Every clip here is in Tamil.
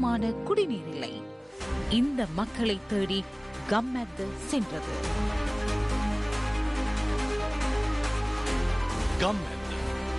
சுத்தமான குடிநீர் இல்லை. இந்த மக்களை தேடி கம்மெத்து சென்றது.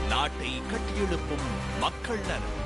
நாட்டை கட்டியெழுப்பும் மக்கள் நலன்.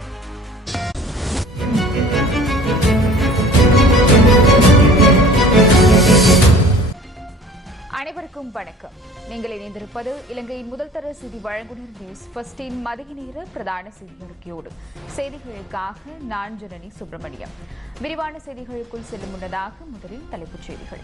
அனைவருக்கும் வணக்கம். நீங்கள் இணைந்திருப்பது இலங்கையின் முதல் தர செய்தி வழங்குனர் நியூஸ் ஃபர்ஸ்டின் மதிய நேர பிரதான செய்தி அறிக்கையோடு செய்திகளுக்காக நான் ஜனனி சுப்பிரமணியம். விரிவான செய்திகளுக்குள் செல்லும் முன்னதாக முதலில் தலைப்புச் செய்திகள்.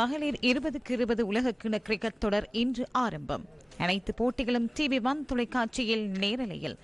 மகளிர் இருபதுக்கு இருபது உலகக்கிண கிரிக்கெட் தொடர் இன்று ஆரம்பம். அனைத்து போட்டிகளும் டிவி ஒன் தொலைக்காட்சியில் நேரலையில்.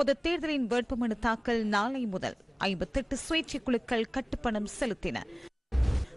பொதுத் தேர்தலின் வேட்புமனு தாக்கல் நாளை முதல். ஐம்பத்தெட்டு சுயேட்சை குழுக்கள் கட்டுப்பணம் செலுத்தின.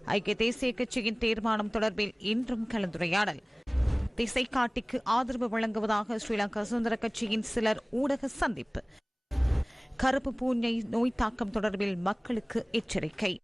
ஐக்கிய தேசிய கட்சியின் தீர்மானம் தொடர்பில் இன்றும் கலந்துரையாடல். திசை காட்டிக்கு ஆதரவு வழங்குவதாக ஸ்ரீலங்கா சுதந்திர கட்சியின் சிலர் ஊடக சந்திப்பு. கருப்பு பூஞ்சை நோய் தாக்கம் தொடர்பில் மக்களுக்கு எச்சரிக்கை.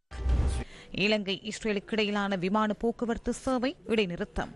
இலங்கை இஸ்ரேலுக்கு இடையிலான விமான போக்குவரத்து சேவை இடைநிறுத்தம்.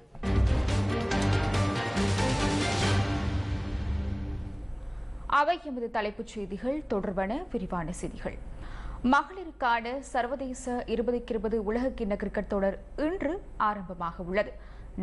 அவை எமது தலைப்புச் செய்திகள். தொடர்பான விரிவான செய்திகள். மகளிருக்கான சர்வதேச இருபதுக்கு இருபது உலகக்கிண்ண கிரிக்கெட் தொடர் இன்று ஆரம்பமாக உள்ளது.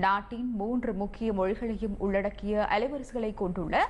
நாட்டின் மூன்று முக்கிய மொழிகளையும் உள்ளடக்கிய அலைவரிசைகளை கொண்டுள்ள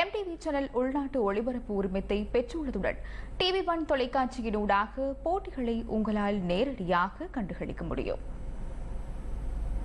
எம்டிவி சேனல் உள்நாட்டு ஒளிபரப்பு உரிமத்தை பெற்றுள்ளதுடன் டிவி ஒன் தொலைக்காட்சியினூடாக போட்டிகளை உங்களால் நேரடியாக கண்டுகளிக்க முடியும்.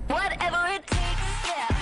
Whatever it takes, yeah.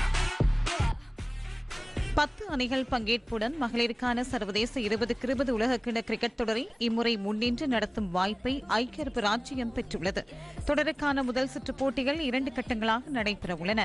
பத்து அணிகள் பங்கேற்புடன் மகளிருக்கான சர்வதேச இருபதுக்கு இருபது உலகக்கிண கிரிக்கெட் தொடரை இம்முறை முன்னின்று நடத்தும் வாய்ப்பை ஐக்கிய அரபு ராஜ்யம் பெற்றுள்ளது. தொடருக்கான முதல் சுற்று போட்டிகள் இரண்டு கட்டங்களாக நடைபெறவுள்ளன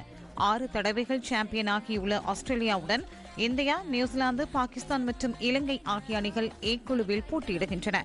ஆறு தடவைகள் சாம்பியன் ஆகியுள்ள ஆஸ்திரேலியாவுடன் இந்தியா நியூசிலாந்து பாகிஸ்தான் மற்றும் இலங்கை ஆகிய அணிகள் ஏ குழுவில் போட்டியிடுகின்றன.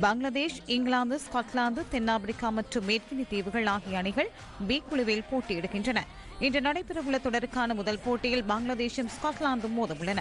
பங்களாதேஷ் இங்கிலாந்து ஸ்காட்லாந்து தென்னாப்பிரிக்கா மற்றும் மேற்கினி தீவுகள் ஆகிய அணிகள் பி குழுவில் போட்டியிடுகின்றன. இன்று நடைபெறவுள்ள தொடருக்கான முதல் போட்டியில் பங்களாதேஷும் ஸ்காட்லாந்தும் மோதவுள்ளன.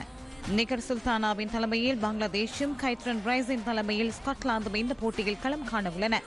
நிகர் சுல்தானாவின் தலைமையில் பங்களாதேஷும் கைட்ரன் ரைஸின் தலைமையில் ஸ்காட்லாந்தும் இந்த போட்டியில் களம் காண உள்ளன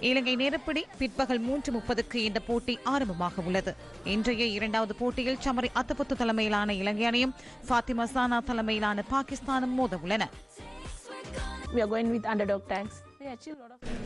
இலங்கை நேரப்படி பிற்பகல் மூன்று முப்பதுக்கு இந்த போட்டி ஆரம்பமாக உள்ளது. இன்றைய இரண்டாவது போட்டியில் சமரி அத்தபுத்து தலைமையிலான இலங்கை அணியும் ஃபாத்திமா சானா தலைமையிலான பாகிஸ்தானும் மோத உள்ளன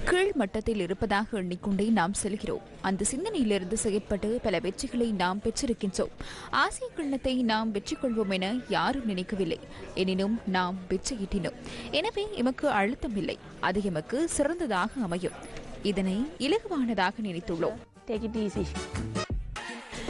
கீழ் மட்டத்தில் இருப்பதாக எண்ணிக்கொண்டே நாம் செல்கிறோம். அந்த சிந்தனையிலிருந்து செயற்பட்டு பல வெற்றிகளை நாம் பெற்றிருக்கின்றோம். ஆசிய கிண்ணத்தை நாம் வெற்றி கொள்வோம் என யாரும் நினைக்கவில்லை. எனினும் நாம் வெற்றியிட்டினோம். எனவே எமக்கு அழுத்தம் இல்லை. அது எமக்கு சிறந்ததாக அமையும். இதனை இலகுவானதாக நினைத்துள்ளோம். Take it easy.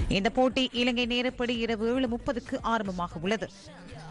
இந்த போட்டி இலங்கை நேரப்படி இரவு ஏழு முப்பதுக்கு ஆரம்பமாக உள்ளது.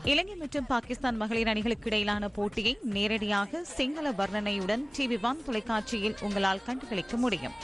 இலங்கை மற்றும் பாகிஸ்தான் மகளிர் அணிகளுக்கு இடையிலான போட்டியை நேரடியாக சிங்கள வர்ணனையுடன் டிவி ஒன் தொலைக்காட்சியில் உங்களால் கண்டுகளிக்க முடியும்.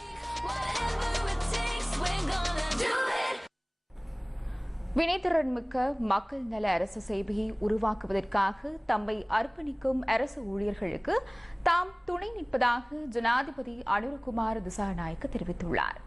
வினைத்திறன் மிக்க மக்கள் நல அரசு சேவையை உருவாக்குவதற்காக தம்மை அர்ப்பணிக்கும் அரசு ஊழியர்களுக்கு தாம் துணை நிற்பதாக ஜனாதிபதி அனுரகுமார் திசாநாயக்க தெரிவித்துள்ளார்.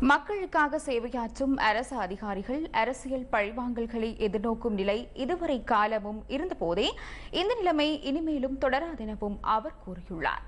மக்களுக்காக சேவையாற்றும் அரசு அதிகாரிகள் அரசியல் பழிவாங்கல்களை எதிர்நோக்கும் நிலை இதுவரை காலமும் இருந்தபோதே இந்த நிலைமை இனிமேலும் தொடராதெனவும் அவர் கூறியுள்ளார்.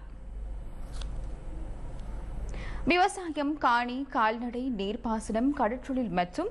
விவசாயம் காணி கால்நடை நீர்ப்பாசனம் கடற்றொழில் மற்றும்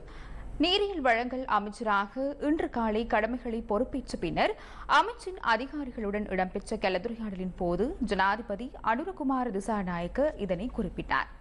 நீரியல் வழங்கல் அமைச்சராக இன்று காலை கடமைகளை பொறுப்பேற்ற பின்னர் அமைச்சின் அதிகாரிகளுடன் இடம்பெற்ற கலந்துரையாடலின் போது ஜனாதிபதி அனுரகுமார் திசாநாயக்க இதனை குறிப்பிட்டார்.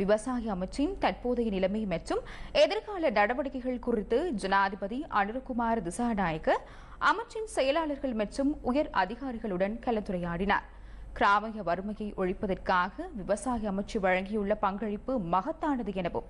விவசாய அமைச்சின் தற்போதைய நிலைமை மற்றும் எதிர்கால நடவடிக்கைகள் குறித்து ஜனாதிபதி அனுரகுமார் திசாநாயக்க அமைச்சின் செயலாளர்கள் மற்றும் உயர் அதிகாரிகளுடன் கலந்துரையாடினார். கிராமிய வறுமையை ஒழிப்பதற்காக விவசாய அமைச்சு வழங்கியுள்ள பங்களிப்பு மகத்தானது எனவும்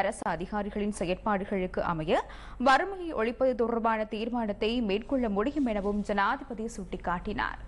அரசு அதிகாரிகளின் செயற்பாடுகளுக்கு அமைய வறுமையை ஒழிப்பது தொடர்பான தீர்மானத்தை மேற்கொள்ள முடியும் எனவும் ஜனாதிபதி சுட்டிக்காட்டினார்.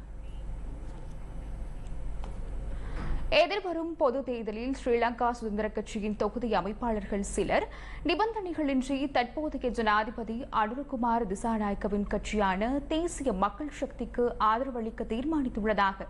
எதிர்வரும் பொது தேர்தலில் ஸ்ரீலங்கா சுதந்திர கட்சியின் தொகுதி அமைப்பாளர்கள் சிலர் நிபந்தனைகளின்றி தற்போதைய ஜனாதிபதி அனுரகுமார் திசாநாயக்கவின் கட்சியான தேசிய மக்கள் சக்திக்கு ஆதரவளிக்க தீர்மானித்துள்ளதாக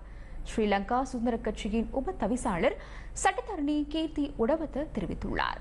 ஸ்ரீலங்கா சுதந்திர கட்சியின் உப தவிசாளர் சட்டத்தரணி கீர்த்தி உடவத்த தெரிவித்துள்ளார்.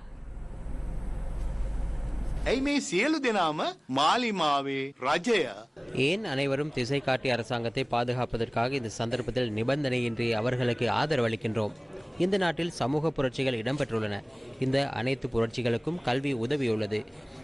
ඇයි මේ සියලු දෙනාම මාලිමාවේ රජය ஏன் அனைவரும் திசை காட்டி அரசாங்கத்தை பாதுகாப்பதற்காக இந்த சந்தர்ப்பத்தில் நிபந்தனையின்றி அவர்களுக்கு ஆதரவளிக்கின்றோம் இந்த நாட்டில் சமூக புரட்சிகள் இடம்பெற்றுள்ளன இந்த அனைத்து புரட்சிகளுக்கும் கல்வி உதவியுள்ளது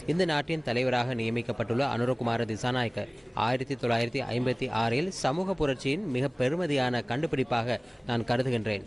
இந்த நாட்டின் தலைவராக நியமிக்கப்பட்டுள்ள அனுரகுமார திசாநாயக்க ஆயிரத்தி தொள்ளாயிரத்தி ஐம்பத்தி ஆறில் சமூக புரட்சியின் மிக பெருமதியான கண்டுபிடிப்பாக நான் கருதுகின்றேன்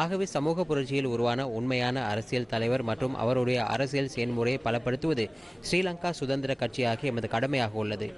ஆகவே சமூக புரட்சியில் உருவான உண்மையான அரசியல் தலைவர் மற்றும் அவருடைய அரசியல் செயல்முறையை பலப்படுத்துவது ஸ்ரீலங்கா சுதந்திர கட்சியாகிய எமது கடமையாக உள்ளது.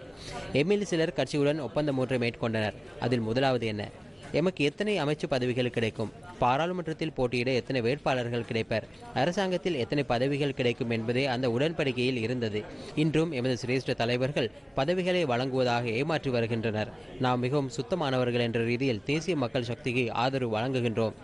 எம்எல்ஏ சிலர் கட்சியுடன் ஒப்பந்தம் ஒன்றை மேற்கொண்டனர். அதில் முதலாவது என்ன? எமக்கு எத்தனை அமைச்சு பதவிகள் கிடைக்கும்? பாராளுமன்றத்தில் போட்டியிட எத்தனை வேட்பாளர்கள் கிடைப்பர்? அரசாங்கத்தில் எத்தனை பதவிகள் கிடைக்கும் என்பதே அந்த உடன்படிக்கையில் இருந்தது. இன்றும் எமது சிரேஷ்ட தலைவர்கள் பதவிகளை வழங்குவதாக ஏமாற்றி வருகின்றனர். நாம் மிகவும் சுத்தமானவர்கள் என்ற ரீதியில் தேசிய மக்கள் சக்திக்கு ஆதரவு வழங்குகின்றோம்.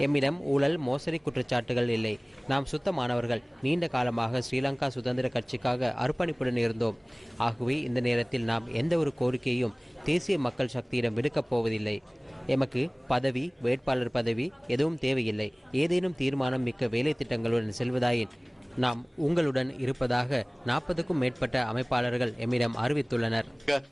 எம்மிடம் ஊழல் மோசடி குற்றச்சாட்டுகள் இல்லை. நாம் சுத்தமானவர்கள். நீண்ட காலமாக ஸ்ரீலங்கா சுதந்திர கட்சிக்காக அர்ப்பணிப்புடன் இருந்தோம். ஆகவே இந்த நேரத்தில் நாம் எந்த ஒரு கோரிக்கையும் தேசிய மக்கள் சக்தியிடம் விடுக்கப் போவதில்லை. எமக்கு பதவி வேட்பாளர் பதவி எதுவும் தேவையில்லை. ஏதேனும் தீர்மானம் மிக்க வேலை திட்டங்களுடன் செல்வதாயின் நாம் உங்களுடன் இருப்பதாக நாற்பதுக்கும் மேற்பட்ட அமைப்பாளர்கள் எம்மிடம் அறிவித்துள்ளனர்.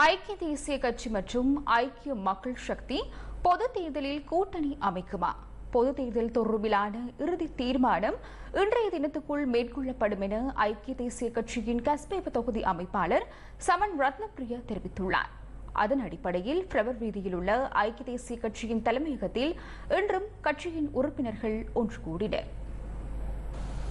ஐக்கிய தேசிய கட்சி மற்றும் ஐக்கிய மக்கள் சக்தி பொது தேர்தலில் கூட்டணி அமைக்குமா? பொது தேர்தல் தொடர்பிலான இறுதி தீர்மானம் இன்றைய தினத்துக்குள் மேற்கொள்ளப்படும் என ஐக்கிய தேசிய கட்சியின் கஸ்பேப தொகுதி அமைப்பாளர் சமன் ரத்னப்பிரியா தெரிவித்துள்ளார். அதன் அடிப்படையில் பிரவர் வீதியில் உள்ள ஐக்கிய தேசிய கட்சியின் தலைமையகத்தில் இன்றும் கட்சியின் உறுப்பினர்கள் ஒன்று கூடினர்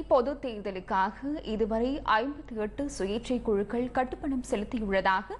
இம்முறை பொது தேர்தலுக்காக இதுவரை ஐம்பத்தி எட்டு சுயேட்சை குழுக்கள் கட்டுப்பணம் செலுத்தியுள்ளதாக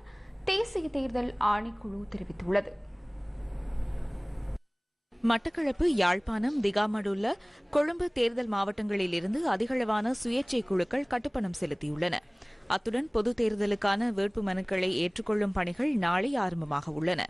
தேசிய தேர்தல் ஆணைக்குழு தெரிவித்துள்ளது. மட்டக்களப்பு யாழ்ப்பாணம் திகாமடுள்ள கொழும்பு தேர்தல் மாவட்டங்களில் இருந்து அதிகளவான சுயேட்சை குழுக்கள் கட்டுப்பணம் செலுத்தியுள்ளன. அத்துடன் பொது தேர்தலுக்கான வேட்பு மனுக்களை ஏற்றுக்கொள்ளும் பணிகள் நாளை ஆரம்பமாக உள்ளன.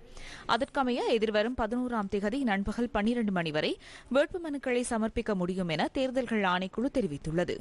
அதற்கமைய எதிர்வரும் பதினோராம் திகதி நண்பகல் பன்னிரண்டு மணி வரை வேட்பு மனுக்களை சமர்ப்பிக்க முடியும் என தேர்தல்கள் ஆணைக்குழு தெரிவித்துள்ளது.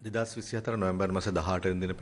நவம்பர் மாசம் தின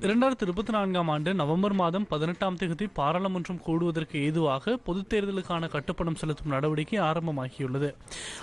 இரண்டாயிரத்தி இருபத்தி நான்காம் ஆண்டு நவம்பர் மாதம் பதினெட்டாம் தேதி பாராளுமன்றம் கூடுவதற்கு ஏதுவாக பொதுத் தேர்தலுக்கான கட்டுப்பணம் செலுத்தும் நடவடிக்கை ஆரம்பமாகியுள்ளது.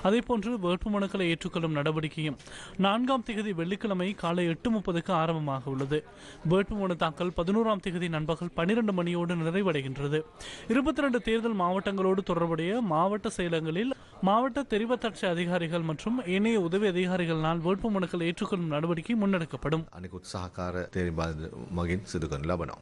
அதேபோன்று வேட்புமனுக்களை ஏற்றுக்கொள்ளும் நடவடிக்கையும் நான்காம் தேதி வெள்ளிக்கிழமை காலை எட்டு முப்பதுக்கு ஆரம்பமாக உள்ளது வேட்புமனு தாக்கல் பதினோராம் தேதி நண்பகல் பன்னிரண்டு மணியோடு நிறைவடைகின்றது. இருபத்தி ரெண்டு தேர்தல் மாவட்டங்களோடு தொடர்புடைய மாவட்ட செயலங்களில் மாவட்ட தெரிவத்தாட்சி அதிகாரிகள் மற்றும் இணைய உதவி அதிகாரிகளால் வேட்புமனுக்களை ஏற்றுக்கொள்ளும் நடவடிக்கை முன்னெடுக்கப்படும் අනිකුත් සහකාර තේරි බාධ මගින් සිදු කරන ලබනවා.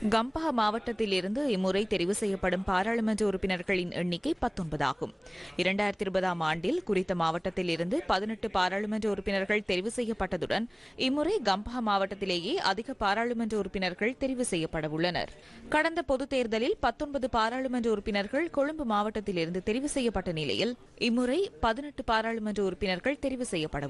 கம்பஹா மாவட்டத்தில் இருந்து இம்முறை தெரிவு செய்யப்படும் பாராளுமன்ற உறுப்பினர்களின் எண்ணிக்கை பத்தொன்பதாகும் இரண்டாயிரத்தி இருபதாம் ஆண்டில் குறித்த மாவட்டத்தில் இருந்து பதினெட்டு பாராளுமன்ற உறுப்பினர்கள் தெரிவு செய்யப்பட்டதுடன் இம்முறை கம்பஹா மாவட்டத்திலேயே அதிக பாராளுமன்ற உறுப்பினர்கள் தெரிவு செய்யப்பட உள்ளனர் கடந்த பொதுத் தேர்தலில் பத்தொன்பது பாராளுமன்ற உறுப்பினர்கள் கொழும்பு மாவட்டத்திலிருந்து தெரிவு செய்யப்பட்ட நிலையில் இம்முறை பதினெட்டு பாராளுமன்ற உறுப்பினர்கள் தெரிவு செய்யப்பட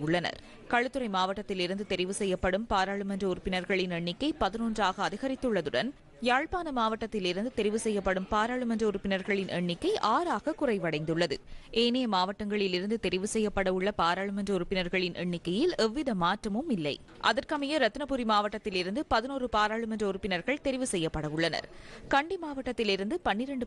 உள்ளனர் களுத்துறை மாவட்டத்திலிருந்து தெரிவு செய்யப்படும் பாராளுமன்ற உறுப்பினர்களின் எண்ணிக்கை பதினொன்றாக அதிகரித்துள்ளதுடன் யாழ்ப்பாண மாவட்டத்தில் இருந்து தெரிவு செய்யப்படும் பாராளுமன்ற உறுப்பினர்களின் எண்ணிக்கை ஆறாக குறைவடைந்துள்ளது. ஏனைய மாவட்டங்களில் இருந்து தெரிவு செய்யப்பட உள்ள பாராளுமன்ற உறுப்பினர்களின் எண்ணிக்கையில் எவ்வித மாற்றமும் இல்லை. அதற்கமைய ரத்னபுரி மாவட்டத்தில் இருந்து பதினோரு பாராளுமன்ற உறுப்பினர்கள் தெரிவு செய்யப்பட உள்ளனர். கண்டி மாவட்டத்தில் இருந்து பன்னிரண்டு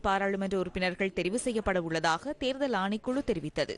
பாராளுமன்ற உறுப்பினர்கள் தெரிவு செய்யப்பட உள்ளதாக தேர்தல் ஆணைக்குழு தெரிவித்தது.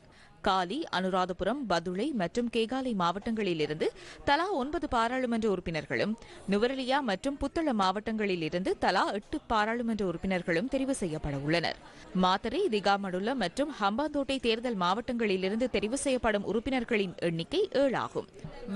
காலி அனுராதபுரம் பதுளை மற்றும் கேகாலை மாவட்டங்களிலிருந்து தலா ஒன்பது பாராளுமன்ற உறுப்பினர்களும் நுவரலியா மற்றும் புத்தள மாவட்டங்களில் இருந்து இருந்து தலா எட்டு பாராளுமன்ற உறுப்பினர்களும் தெரிவு செய்யப்பட உள்ளனர். மாத்தரை திகாமடுல்ல மற்றும் ஹம்பாந்தோட்டை தேர்தல் மாவட்டங்களிலிருந்து தெரிவு செய்யப்படும் உறுப்பினர்களின் எண்ணிக்கை ஏழாகும்.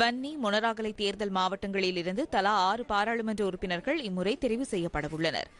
வன்னி மொனராகலை தேர்தல் மாவட்டங்களிலிருந்து தலா ஆறு பாராளுமன்ற உறுப்பினர்கள் இம்முறை தெரிவு செய்யப்பட உள்ளனர்.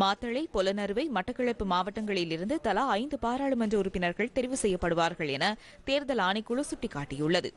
மாத்தளை பொலனறுவை மட்டக்களப்பு மாவட்டங்களிலிருந்து தலா ஐந்து பாராளுமன்ற உறுப்பினர்கள் தெரிவு செய்யப்படுவார்கள் என தேர்தல் ஆணைக்குழு சுட்டிக்காட்டியுள்ளது.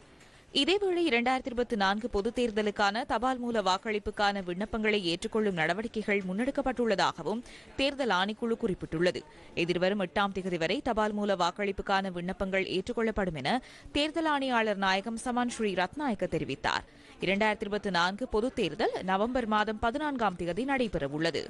இதேவேளை இரண்டாயிரத்தி இருபத்தி நான்கு பொதுத் தேர்தலுக்கான தபால் மூல வாக்களிப்புக்கான விண்ணப்பங்களை ஏற்றுக்கொள்ளும் நடவடிக்கைகள் முன்னெடுக்கப்பட்டுள்ளதாகவும் தேர்தல் ஆணைக்குழு குறிப்பிட்டுள்ளது. எதிர்வரும் எட்டாம் தேதி வரை தபால் மூல வாக்களிப்புக்கான விண்ணப்பங்கள் ஏற்றுக்கொள்ளப்படும் என தேர்தல் ஆணையாளர் நாயகம் சமான் ஸ்ரீ ரத்நாயக்க தெரிவித்தார். இரண்டாயிரத்தி இருபத்தி நான்கு பொதுத் தேர்தல் நவம்பர் மாதம் பதினான்காம் தேதி நடைபெறவுள்ளது.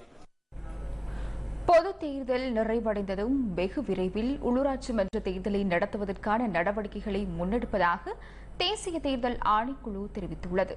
பொது தேர்தல் நிறைவடைந்ததும் வெகு விரைவில் உள்ளூராட்சி மன்ற தேர்தலை நடத்துவதற்கான நடவடிக்கைகளை முன்னெடுப்பதாக தேசிய தேர்தல் ஆணைக்குழு தெரிவித்துள்ளது.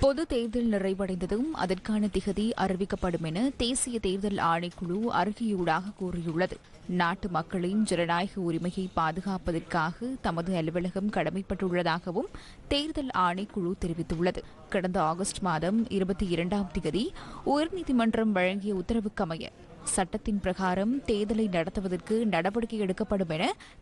பொது தேர்தல் நிறைவடைந்ததும் அதற்கான திகதி அறிவிக்கப்படும் என தேசிய தேர்தல் ஆணைக்குழு அறிக்கையூடாக கூறியுள்ளது. நாட்டு மக்களின் ஜனநாயக உரிமையை பாதுகாப்பதற்காக தமது அலுவலகம் கடமைப்பட்டுள்ளதாகவும் தேர்தல் ஆணைக்குழு தெரிவித்துள்ளது. கடந்த ஆகஸ்ட் மாதம் இருபத்தி இரண்டாம் திகதி உயர்நீதிமன்றம் வழங்கிய உத்தரவுக்கமைய சட்டத்தின் பிரகாரம் தேர்தலை நடத்துவதற்கு நடவடிக்கை எடுக்கப்படும் என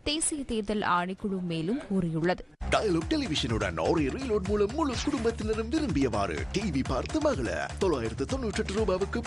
தேசிய தேர்தல் ஆணைக்குழு மேலும் கூறியுள்ளது. டயலாக் டெலிவிஷனுடன் ஒரே ரீலோட் மூலம் முழு குடும்பத்தினரும் விரும்பியவாறு டிவி பார்த்து மகள தொள்ளாயிரத்து தொன்னூற்றி எட்டு ரூபாவுக்கு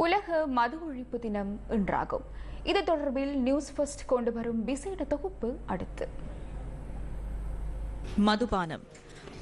உலக மது ஒழிப்பு தினம் இன்றாகும். இது தொடர்பில் நியூஸ் ஃபர்ஸ்ட் கொண்டு வரும் விசேட தொகுப்பு அடுத்து. மதுபானம்.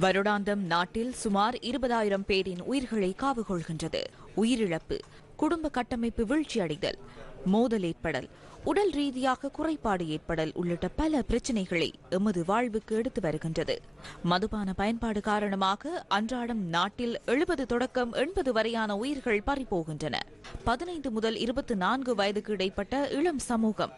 வருடாந்தம் நாட்டில் சுமார் இருபதாயிரம் பேரின் உயிர்களை காவு கொள்கின்றது. உயிரிழப்பு. குடும்ப கட்டமைப்பு வீழ்ச்சியடைதல் மோதல் ஏற்படல் உடல் ரீதியாக குறைபாடு ஏற்படல் உள்ளிட்ட பல பிரச்சினைகளை எமது வாழ்வுக்கு எடுத்து வருகின்றது. மதுபான பயன்பாடு காரணமாக அன்றாடம் நாட்டில் எழுபது தொடக்கம் எண்பது வரையான உயிர்கள் பறிபோகின்றன. பதினைந்து முதல் இருபத்தி நான்கு வயதுக்கு இடைப்பட்ட இளம் சமூகம்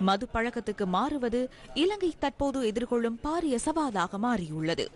மது பழக்கத்துக்கு மாறுவது இலங்கை தற்போது எதிர்கொள்ளும் பாரிய சவாலாக மாறியுள்ளது.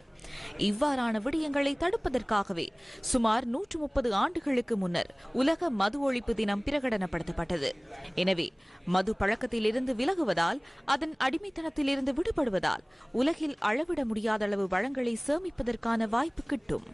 இவ்வாறான விடயங்களை தடுப்பதற்காகவே சுமார் நூற்று முப்பது ஆண்டுகளுக்கு முன்னர் உலக மது ஒழிப்பு தினம் பிரகடனப்படுத்தப்பட்டது. எனவே மது பழக்கத்திலிருந்து விலகுவதால் அதன் அடிமைத்தனத்திலிருந்து விடுபடுவதால் உலகில் அளவிட முடியாத அளவு வளங்களை சேமிப்பதற்கான வாய்ப்பு கிட்டும்.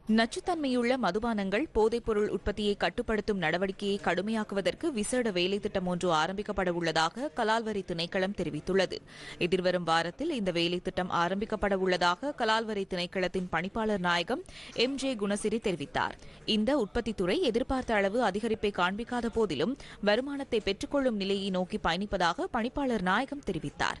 நச்சுத்தன்மையுள்ள மதுபானங்கள் போதைப்பொருள் உற்பத்தியை கட்டுப்படுத்தும் நடவடிக்கையை கடுமையாக்குவதற்கு விசேட வேலைத்திட்டம் ஒன்று ஆரம்பிக்கப்பட உள்ளதாக கலால்வரி திணைக்களம் தெரிவித்துள்ளது. எதிர்வரும் வாரத்தில் இந்த வேலைத்திட்டம் ஆரம்பிக்கப்பட உள்ளதாக கலால்வரி திணைக்களத்தின் பணிப்பாளர் நாயகம் எம். ஜே. குணசிரி தெரிவித்தார். இந்த உற்பத்தித்துறை எதிர்பார்த்த அளவு அதிகரிப்பை காண்பிக்காத போதிலும் வருமானத்தை பெற்றுக்கொள்ளும் நிலையை நோக்கி பயணிப்பதாக பணிப்பாளர் நாயகம் தெரிவித்தார்.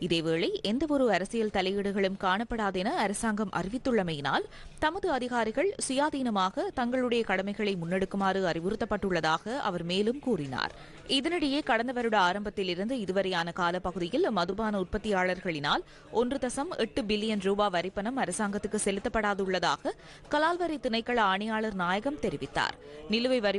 இதேவேளை எந்தவொரு அரசியல் தலையீடுகளும் காணப்படாதென அரசாங்கம் அறிவித்துள்ளமையினால் தமது அதிகாரிகள் சுயாதீனமாக தங்களுடைய கடமைகளை முன்னெடுக்குமாறு அறிவுறுத்தப்பட்டுள்ளதாக அவர் மேலும் கூறினார். இதனிடையே கடந்த வருட ஆரம்பத்திலிருந்து இதுவரையான காலப்பகுதியில் மதுபான உற்பத்தியாளர்களினால் ஒன்று தசம் எட்டு பில்லியன் ரூபாய் வரிப்பணம் அரசாங்கத்துக்கு செலுத்தப்படாதுள்ளதாக கலால்வரி திணைக்கள ஆணையாளர் நாயகம் தெரிவித்தார். நிலுவை வரி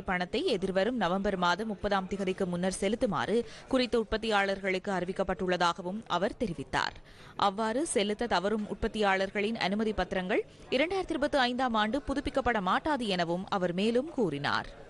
பணத்தை எதிர்வரும் நவம்பர் மாதம் முப்பதாம் திகதிக்கு முன்னர் செலுத்துமாறு குறித்த உற்பத்தியாளர்களுக்கு அறிவிக்கப்பட்டுள்ளதாகவும் அவர் தெரிவித்தார். அவ்வாறு செலுத்த தவறும் உற்பத்தியாளர்களின் அனுமதி பத்திரங்கள் இரண்டாயிரத்தி இருபத்தி ஐந்தாம் ஆண்டு புதுப்பிக்கப்பட மாட்டாது எனவும் அவர் மேலும் கூறினார்.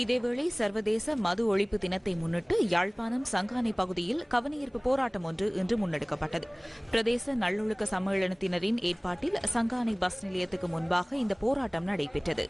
இதேவேளை சர்வதேச மது ஒழிப்பு தினத்தை முன்னிட்டு யாழ்ப்பாணம் சங்கானை பகுதியில் கவனஈர்ப்பு போராட்டம் ஒன்று இன்று முன்னெடுக்கப்பட்டது. பிரதேச நல்லொழுக்க சம்மேளனத்தினரின் ஏற்பாட்டில் சங்கானை பஸ் நிலையத்துக்கு முன்பாக இந்த போராட்டம் நடைபெற்றது.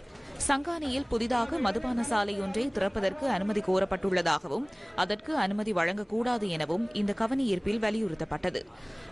சங்கானையில் புதிதாக மதுபான சாலை ஒன்றை திறப்பதற்கு அனுமதி கோரப்பட்டுள்ளதாகவும் அதற்கு அனுமதி வழங்கக்கூடாது எனவும் இந்த கவனஈர்ப்பில் வலியுறுத்தப்பட்டது.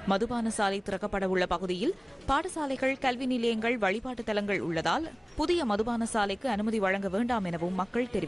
மதுபான சாலை திறக்கப்பட உள்ள பகுதியில் பாடசாலைகள் கல்வி நிலையங்கள் வழிபாட்டு தலங்கள் உள்ளதால் புதிய மதுபான சாலைக்கு அனுமதி வழங்க வேண்டாம் எனவும் மக்கள் தெரிவித்தனர்.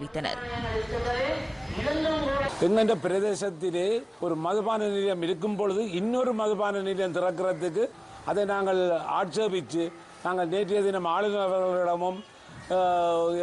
எங்கென்ற பிரதேசத்திலே ஒரு மதுபான நிலையம் இருக்கும் பொழுது இன்னொரு மதுபான நிலையம் திறக்கிறதுக்கு அதை நாங்கள் ஆட்சேபித்து நாங்கள் நேற்றைய தினம் ஆளுநர் அவர்களிடமும்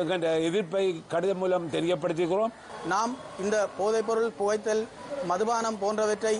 எங்கள் எதிர்ப்பை கடிதம் மூலம் தெரியப்படுத்திக்கிறோம் நாம் இந்த போதைப்பொருள் புகைத்தல் மதுபானம் போன்றவற்றை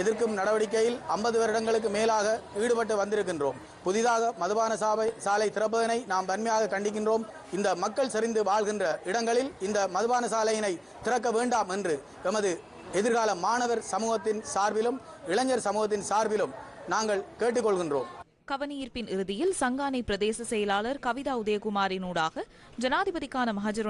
எதிர்க்கும் நடவடிக்கையில் ஐம்பது வருடங்களுக்கு மேலாக ஈடுபட்டு வந்திருக்கின்றோம். புதிதாக மதுபான சாவை சாலை திறப்பதனை நாம் வன்மையாக கண்டிக்கின்றோம். இந்த மக்கள் செறிந்து வாழ்கின்ற இடங்களில் இந்த மதுபான சாலையினை திறக்க வேண்டாம் என்று எமது எதிர்கால மாணவர் சமூகத்தின் சார்பிலும் இளைஞர் சமூகத்தின் சார்பிலும் நாங்கள் கேட்டுக்கொள்கின்றோம். கவனியீர்ப்பின் இறுதியில் சங்கானை பிரதேச செயலாளர் கவிதா உதயகுமாரினூடாக ஜனாதிபதிக்கான மகஜர்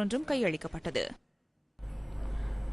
ஒன்றும் கையளிக்கப்பட்டது.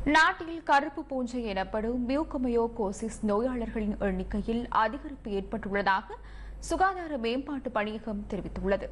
நாட்டில் கருப்பு பூஞ்சை எனப்படும் மியூகமயோகோசிஸ் நோயாளர்களின் எண்ணிக்கையில் அதிகரிப்பு ஏற்பட்டுள்ளதாக சுகாதார மேம்பாட்டு பணியகம் தெரிவித்துள்ளது.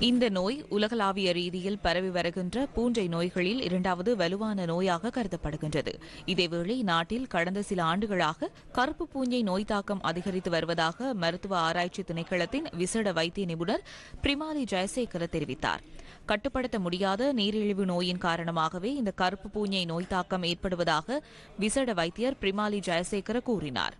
இந்த நோய் உலகளாவிய ரீதியில் பரவி வருகின்ற பூஞ்சை நோய்களில் இரண்டாவது வலுவான நோயாக கருதப்படுகின்றது. இதேவேளை நாட்டில் கடந்த சில ஆண்டுகளாக கருப்பு பூஞ்சை நோய் தாக்கம் அதிகரித்து வருவதாக மருத்துவ ஆராய்ச்சி திணைக்களத்தின் விசேட வைத்திய நிபுணர் பிரிமாலி ஜெயசேகர தெரிவித்தார். கட்டுப்படுத்த முடியாத நீரிழிவு நோயின் காரணமாகவே இந்த கருப்பு பூஞ்சை நோய் தாக்கம் ஏற்படுவதாக விசேட வைத்தியர் பிரிமாலி ஜெயசேகர கூறினார்.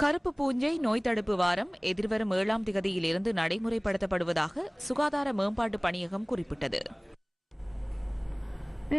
கருப்பு பூஞ்சை நோய் தடுப்பு வாரம் எதிர்வரும் ஏழாம் திகதியிலிருந்து நடைமுறைப்படுத்தப்படுவதாக சுகாதார மேம்பாட்டு பணியகம் குறிப்பிட்டது.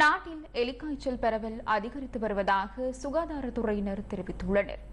நாட்டில் எலிக்காய்ச்சல் பரவல் அதிகரித்து வருவதாக சுகாதாரத்துறையினர் தெரிவித்துள்ளனர்.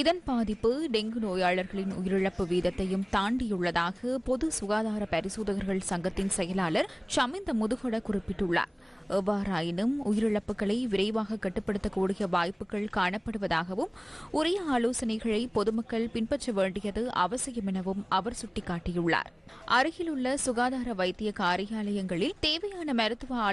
இதன் பாதிப்பு டெங்கு நோயாளர்களின் உயிரிழப்பு வீதத்தையும் தாண்டியுள்ளதாக பொது சுகாதார பரிசோதகர்கள் சங்கத்தின் செயலாளர் ஷமிந்த முதுகொட குறிப்பிட்டுள்ளார். எவ்வாறாயினும் உயிரிழப்புகளை விரைவாக கட்டுப்படுத்தக்கூடிய வாய்ப்புகள் காணப்படுவதாகவும் உரிய ஆலோசனைகளை பொதுமக்கள் பின்பற்ற வேண்டியது அவசியம் எனவும் அவர் சுட்டிக்காட்டியுள்ளார். அருகிலுள்ள சுகாதார வைத்திய காரியாலயங்களில் தேவையான மருத்துவ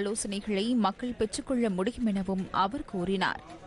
ஆலோசனைகளை மக்கள் பெற்றுக்கொள்ள முடியும் எனவும் அவர் கூறினார்.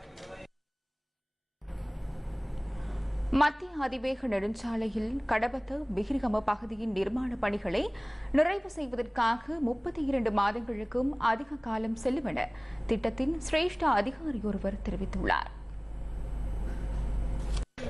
மத்திய அதிவேக நெடுஞ்சாலையில் கடபத்த பிகிரிகம பகுதியின் நிர்மாண பணிகளை நிறைவு செய்வதற்காக முப்பத்தி இரண்டு மாதங்களுக்கும் அதிக காலம் செல்லும் என திட்டத்தின் சிரேஷ்ட அதிகாரி ஒருவர் தெரிவித்துள்ளார்.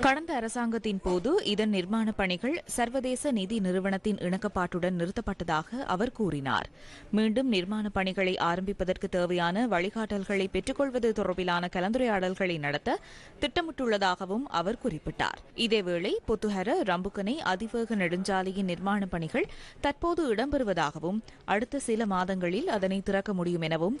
கடந்த அரசாங்கத்தின் போது இதன் நிர்மாண பணிகள் சர்வதேச நிதி நிறுவனத்தின் இணக்கப்பாட்டுடன் நிறுத்தப்பட்டதாக அவர் கூறினார். மீண்டும் நிர்மாண பணிகளை ஆரம்பிப்பதற்கு தேவையான வழிகாட்டல்களை பெற்றுக்கொள்வது தொடர்பிலான கலந்துரையாடல்களை நடத்த திட்டமிட்டுள்ளதாகவும் அவர் குறிப்பிட்டார். இதேவேளை பொத்துஹர ரம்புக்கனை அதிவேக நெடுஞ்சாலையின் நிர்மாண பணிகள் தற்போது இடம்பெறுவதாகவும் அடுத்த சில மாதங்களில் அதனை திறக்க முடியும் எனவும்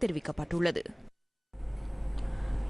தெரிவிக்கப்பட்டுள்ளது.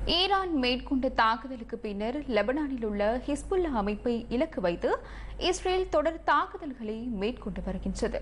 ஈரான் மேற்கொண்ட தாக்குதலுக்கு பின்னர் லெபனானில் உள்ள ஹிஸ்புல்லா அமைப்பை இலக்கு வைத்து இஸ்ரேல் தொடர் தாக்குதல்களை மேற்கொண்டு வருகின்றது.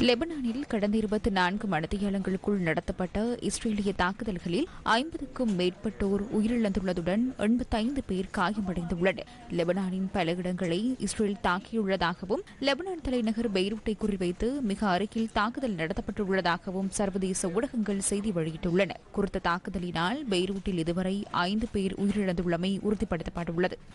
லெபனானில் கடந்த இருபத்தி நான்கு மணித்தியாலங்களுக்குள் நடத்தப்பட்ட இஸ்ரேலிய தாக்குதல்களில் ஐம்பதுக்கும் மேற்பட்டோர் உயிரிழந்துள்ளதுடன் எண்பத்தைந்து பேர் காயமடைந்துள்ளனர். லெபனானின் பல இடங்களை இஸ்ரேல் தாக்கியுள்ளதாகவும் லெபனான் தலைநகர் பெய்ரூட்டை குறிவைத்து மிக அருகில் தாக்குதல் நடத்தப்பட்டுள்ளதாகவும் சர்வதேச ஊடகங்கள் செய்தி வெளியிட்டுள்ளன. குறித்த தாக்குதலினால் பெய்ரூட்டில் இதுவரை ஐந்து பேர் உயிரிழந்துள்ளமை உறுதிப்படுத்தப்பட்டுள்ளது.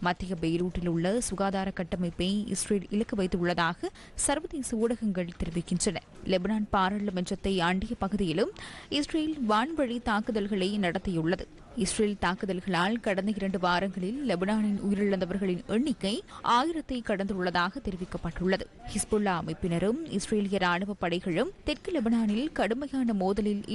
மத்திய பெய்ரூட்டில் உள்ள சுகாதார கட்டமைப்பை இஸ்ரேல் இலக்கு வைத்துள்ளதாக சர்வதேச ஊடகங்கள் வருகின்றன லெபனான் பாராளுமன்றத்தை ஆண்டிய பகுதியிலும் இஸ்ரேல் வான்வழி தாக்குதல்களை நடத்தியுள்ளது. இஸ்ரேல் தாக்குதல்களால் கடந்த இரண்டு வாரங்களில் லெபனானின் உயிரிழந்தவர்களின் எண்ணிக்கை ஆயிரத்தை கடந்துள்ளதாக தெரிவிக்கப்பட்டுள்ளது. ஹிஸ்புல்லா அமைப்பினரும் இஸ்ரேலிய ராணுவ படைகளும் தெற்கு லெபனானில் கடுமையான மோதலில்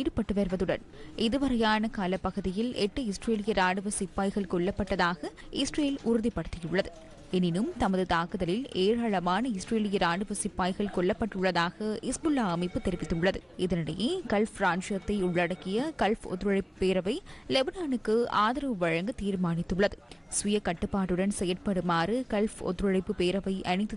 ஈடுபட்டு வருவதுடன் இதுவரையான காலப்பகுதியில் எட்டு இஸ்ரேலிய ராணுவ சிப்பாய்கள் கொல்லப்பட்டதாக இஸ்ரேல் உறுதிப்படுத்தியுள்ளது. எனினும் தமது தாக்குதலில் ஏராளமான இஸ்ரேலிய ராணுவ சிப்பாய்கள் கொல்லப்பட்டுள்ளதாக இஸ்புல்லா அமைப்பு தெரிவித்துள்ளது. இதனிடையே கல்ஃப் ராஜ்யத்தை உள்ளடக்கிய கல்ஃப் ஒத்துழைப்பு பேரவை லெபனானுக்கு ஆதரவு வழங்க தீர்மானித்துள்ளது. சுய கட்டுப்பாட்டுடன் செயற்படுமாறு கல்ஃப் ஒத்துழைப்பு பேரவை அனைத்து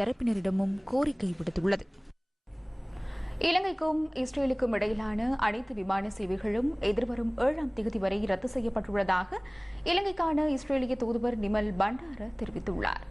தரப்பினரிடமும் கோரிக்கை விடுத்துள்ளது. இலங்கைக்கும் இஸ்ரேலுக்கும் இடையிலான அனைத்து விமான சேவைகளும் எதிர்வரும் ஏழாம் தேதி வரை ரத்து செய்யப்பட்டுள்ளதாக இலங்கைக்கான இஸ்ரேலிய தூதுவர் நிமல் பண்டார தெரிவித்துள்ளார்.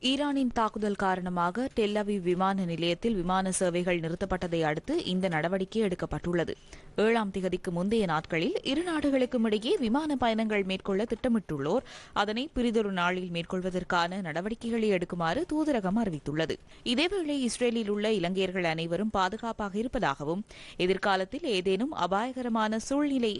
ஈரானின் தாக்குதல் காரணமாக டெல்லவி விமான நிலையத்தில் விமான சேவைகள் நிறுத்தப்பட்டதை அடுத்து இந்த நடவடிக்கை எடுக்கப்பட்டுள்ளது. ஏழாம் திகதிக்கு முந்தைய நாட்களில் இரு நாடுகளுக்கும் இடையே விமான பயணங்கள் மேற்கொள்ள திட்டமிட்டுள்ளோர். அதனை பிரிதொரு நாளில் மேற்கொள்வதற்கான நடவடிக்கைகளை எடுக்குமாறு தூதரகம் அறிவித்துள்ளது. இதேவேளை இஸ்ரேலில் உள்ள இலங்கையர்கள் அனைவரும் பாதுகாப்பாக இருப்பதாகவும் எதிர்காலத்தில் ஏதேனும் அபாயகரமான சூழ்நிலை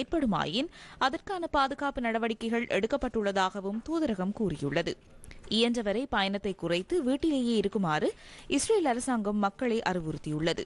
ஏற்படுமாயின் அதற்கான பாதுகாப்பு நடவடிக்கைகள் எடுக்கப்பட்டுள்ளதாகவும் தூதரகம் கூறியுள்ளது. இயன்றவரை பயணத்தை குறைத்து வீட்டிலேயே இருக்குமாறு இஸ்ரேல் அரசாங்கம் மக்களை அறிவுறுத்தியுள்ளது.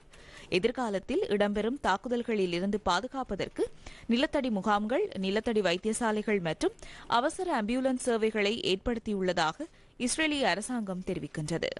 எதிர்காலத்தில் இடம்பெறும் தாக்குதல்களில் இருந்து பாதுகாப்பதற்கு நிலத்தடி முகாம்கள் நிலத்தடி வைத்தியசாலைகள் மற்றும் அவசர ஆம்புலன்ஸ் சேவைகளை ஏற்படுத்தியுள்ளதாக இஸ்ரேலிய அரசாங்கம் தெரிவிக்கின்றது.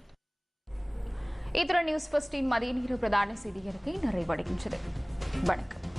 இத்துடன் நியூஸ் ஃபர்ஸ்டின் மதிய நேர பிரதான செய்தி அறிக்கை நிறைவடைகின்றது. வணக்கம்.